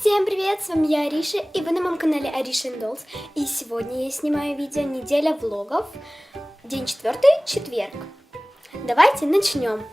Всем привет, с вами я Ариша, и вы на моем канале Ариша Dolls. И сегодня я снимаю видео «Неделя влогов», день четвертый, четверг. Давайте начнем.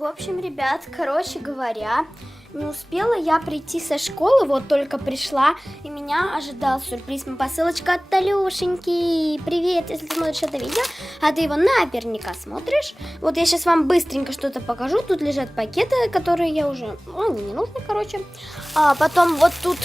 В общем, ребят, короче говоря, не успела я прийти со школы, вот только пришла, и меня ожидал сюрприз. Посылочка от Талюшеньки. Привет, если ты смотришь это видео, а ты его наверняка смотришь. Вот я сейчас вам быстренько что-то покажу. Тут лежат пакеты, которые я уже... Ну, не нужны, короче. А потом вот тут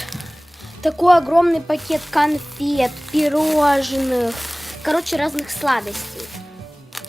такой огромный пакет конфет, пирожных, короче, разных сладостей.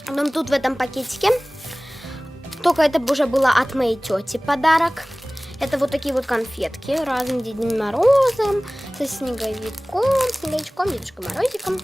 Потом тут в этом пакетике только это уже было от моей тети подарок. Это вот такие вот конфетки разным Дедом Морозом, со снеговиком, снеговичком, Дедушкой Морозиком,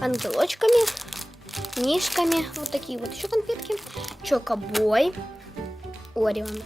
ангелочками, мишками. Вот такие вот еще конфетки. Чокобой, Орион.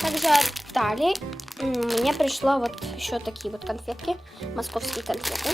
Также от Тали мне пришло вот еще такие вот конфетки, московские конфеты.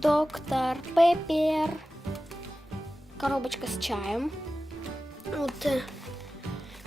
Доктор Пеппер. Коробочка с чаем. Вот э,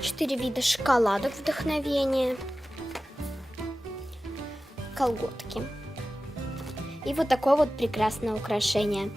четыре вида шоколадок вдохновения. Колготки. И вот такое вот прекрасное украшение.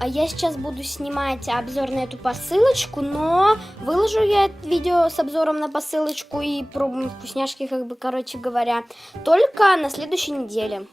А я сейчас буду снимать обзор на эту посылочку, но выложу я это видео с обзором на посылочку и пробуем вкусняшки, как бы, короче говоря, только на следующей неделе.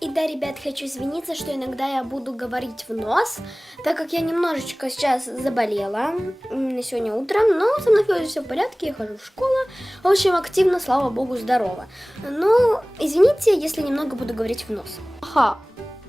И да, ребят, хочу извиниться, что иногда я буду говорить в нос, так как я немножечко сейчас заболела м, сегодня утром, но со мной все в порядке, я хожу в школу, в общем, активно, слава богу, здорово. Ну, извините, если немного буду говорить в нос. Ага,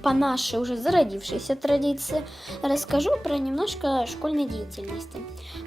по нашей уже зародившейся традиции расскажу про немножко школьной деятельности.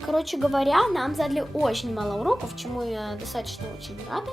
Короче говоря, нам задали очень мало уроков, чему я достаточно очень рада.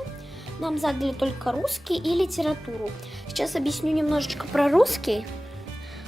Нам задали только русский и литературу. Сейчас объясню немножечко про русский.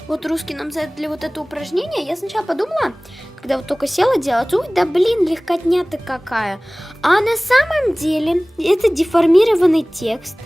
Вот русский нам задали вот это упражнение. Я сначала подумала, когда вот только села делать, ой, да блин, легкотня-то какая. А на самом деле это деформированный текст.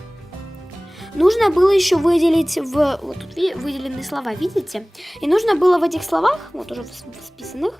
Нужно было еще выделить в... Вот тут выделенные слова, видите? И нужно было в этих словах, вот уже списанных,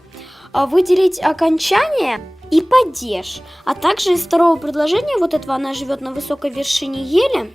а, выделить окончание и падеж. А также из второго предложения, вот этого она живет на высокой вершине ели.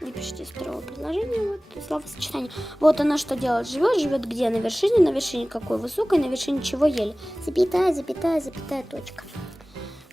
Не пишите из второго предложения, вот словосочетание. Вот она что делает, живет, живет где? На вершине, на вершине какой высокой, на вершине чего ели. Запятая, запятая, запятая, точка.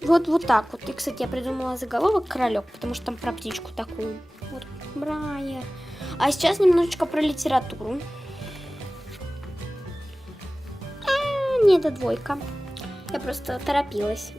Вот, вот так вот. И, кстати, я придумала заголовок «Королек», потому что там про птичку такую. Вот, Брайер. А сейчас немножечко про литературу. А, не, это двойка. Я просто торопилась.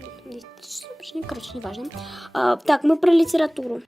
Короче, неважно. А, так, мы про литературу.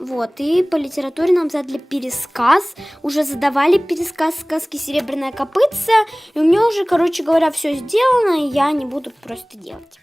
Вот, и по литературе нам задали пересказ. Уже задавали пересказ сказки «Серебряная копытца». И у меня уже, короче говоря, все сделано, и я не буду просто делать.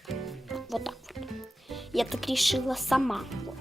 Вот так вот. Я так решила сама. Вот.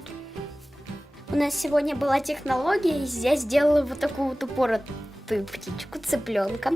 У нас сегодня была технология, и я сделала вот такую вот упоротую птичку, цыпленка.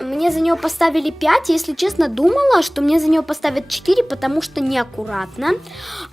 Мне за нее поставили 5, если честно, думала, что мне за нее поставят 4, потому что неаккуратно.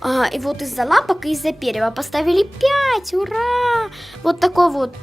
А, и вот из-за лапок и из-за перьев поставили 5, ура! Вот такой вот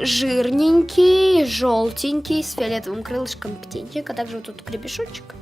жирненький, желтенький, с фиолетовым крылышком птенчик, а также вот тут крепешочек,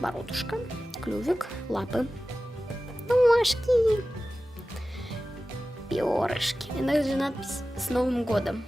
бородушка, клювик, лапы, ножки, перышки. И также надпись «С Новым годом».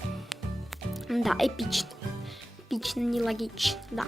Да, эпично. Эпично, нелогично, да.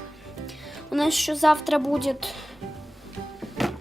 У нас еще завтра будет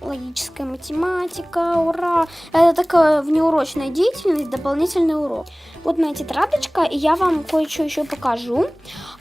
логическая математика, ура! Это такая внеурочная деятельность, дополнительный урок. Вот моя тетрадочка, и я вам кое-что еще покажу.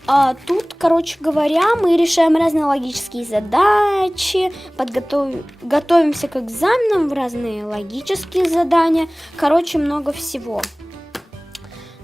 А, тут, короче говоря, мы решаем разные логические задачи, подготовим, готовимся к экзаменам в разные логические задания. Короче, много всего.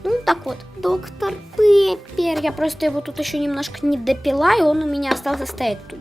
Ну, так вот, доктор Пеппер. Я просто его тут еще немножко не допила, и он у меня остался стоять тут.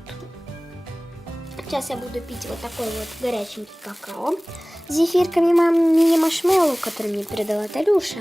Сейчас я буду пить вот такой вот горяченький какао с зефирками мини-маршмеллоу, который мне передала Талюша.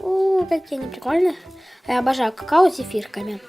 О, какие они прикольные. Я обожаю какао с зефирками.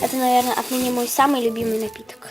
Это, наверное, отныне мой самый любимый напиток.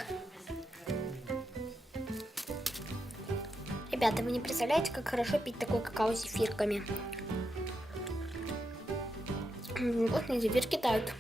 Ребята, вы не представляете, как хорошо пить такой какао с зефирками. Вкусные зефирки тают.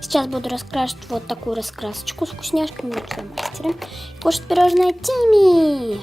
сейчас буду раскрашивать вот такую раскрасочку с вкусняшками вот мастера. Кушать пирожное Тими.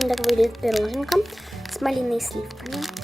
Так выглядит пироженка с малиной и сливками.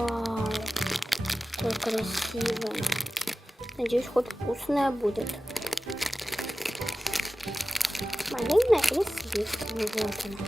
Вау, какое красивое. Надеюсь, хоть вкусное будет. Малина и сливки. Вот она.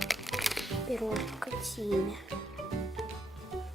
Пирожка Тиме.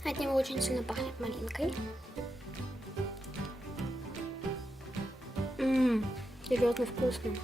От него очень сильно пахнет малинкой. Ммм, серьезно вкусно.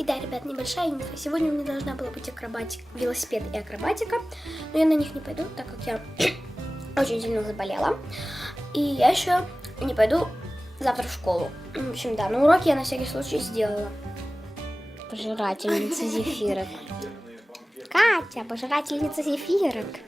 И да, ребят, небольшая инфа. Сегодня у меня должна была быть акробатика, велосипед и акробатика, но я на них не пойду, так как я очень сильно заболела. И я еще не пойду завтра в школу. В общем, да, но уроки я на всякий случай сделала. Пожирательница зефирок. Катя, пожирательница зефирок.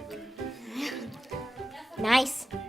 Найс. А,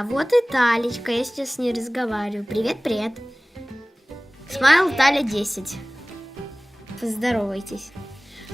А вот и Талечка, я сейчас с ней разговариваю. Привет, привет. Смайл Таля 10. Поздоровайтесь.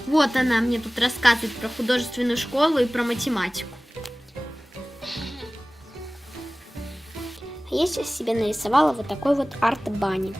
Вот она мне тут рассказывает про художественную школу и про математику. Я сейчас себе нарисовала вот такой вот арт-бани.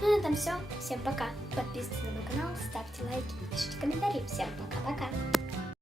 Ну на этом все. Всем пока. Подписывайтесь на мой канал, ставьте лайки, пишите комментарии. Всем пока-пока.